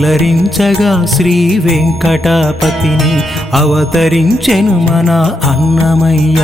అలరించగా శ్రీ వెంకటపతిని అవతరించెను మన అన్నమయ్య.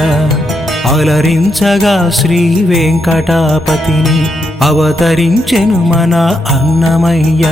అలరించగా శ్రీ వెంకటపతిని అవతరించెను మన అన్నమయ్య.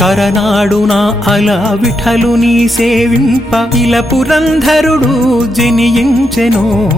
కరనాడున అలా విఠలుని సేవింప ఇల పురంధరుడు జనియించెను.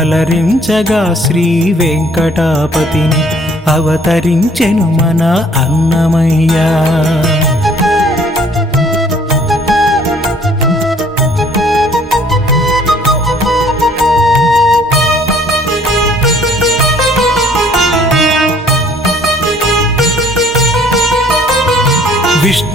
అలరించగా శ్రీ వెంకటాపతిని అవతరించెను మన అన్నమయ్యా.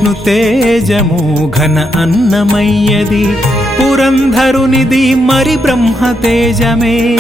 విష్ణు తేజము ఘన అన్నమయ్యది. పురంధరునిది మరి బ్రహ్మ తేజమే.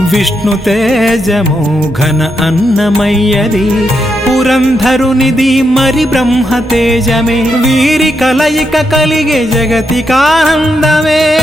విష్ణు తేజము ఘన అన్నమయ్యది. పురంధరునిది మరి బ్రహ్మ తేజమే. వీరి కలయిక కలిగే జగతికానందమే.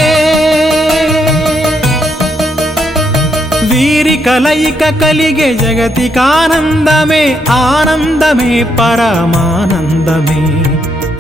వీరి కలయిక కలిగే జగతికానందమే ఆనందమే పరమానందమే.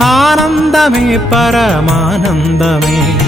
ఆనందమే పరమానందమే.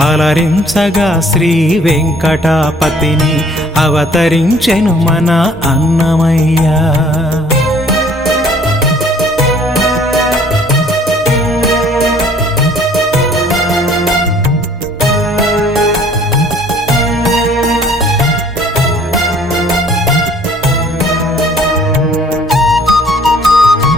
అలరించగా శ్రీ వెంకటాపతిని అవతరించెను మన అన్నమయ్యా.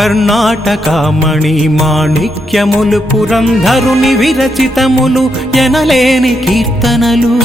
కర్ణాటక మణి మాణిక్యములు పురంధరుని విరచితములు ఎనలేని కీర్తనలు.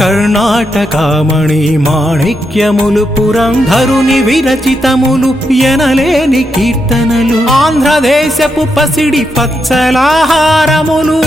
కర్ణాటక మణి మాణిక్యములు పురంధరుని విరచితములు ఎనలేని కీర్తనలు. ఆంధ్రదేశపు పసిడి పచ్చలాహారములు.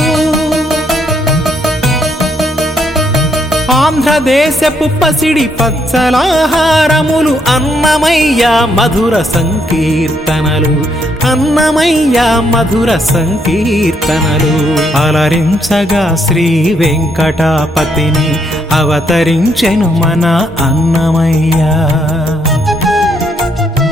ఆంధ్రదేశపు పసిడి పచ్చలాహారములు అన్నమయ్య మధుర సంకీర్తనలు. అన్నమయ్య మధుర సంకీర్తనలు. అలరించగా శ్రీ వెంకటాపతిని అవతరించెను మన అన్నమయ్య.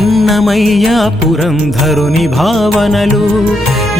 అన్నమయ్య పురంధరుని భావనలు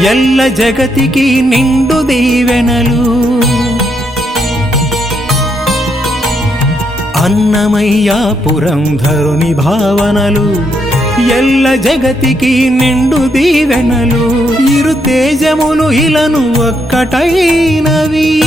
ఎల్ల జగతికి నిండు దీవెనలు. అన్నమయ్య పురంధరుని భావనలు ఎల్ల జగతికి నిండు దీవెనలు. ఇరు తేజములు ఇలను ఒక్కటైనవి.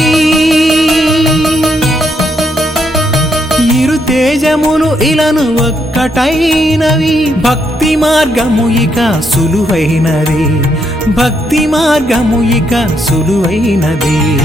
ఇరు తేజములు ఇలను ఒక్కటైనవి భక్తి మార్గము ఇక సులువైనది. భక్తి మార్గము ఇక సులువైనది.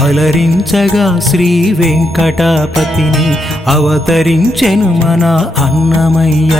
అలరించగా శ్రీ వెంకటపతిని అవతరించెను మన అన్నమయ్య.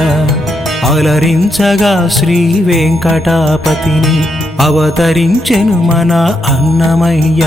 అలరించగా శ్రీ వెంకటపతిని అవతరించెను మన అన్నమయ్య.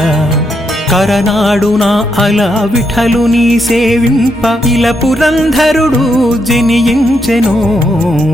కరనాడు నా అల విఠలు నీ సేవింప ఇల పురంధరుడు జనియించెను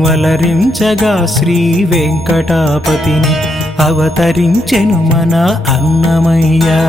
అలరించగా శ్రీ వెంకటాపతిని అవతరించెను మన అన్నమయ్యా.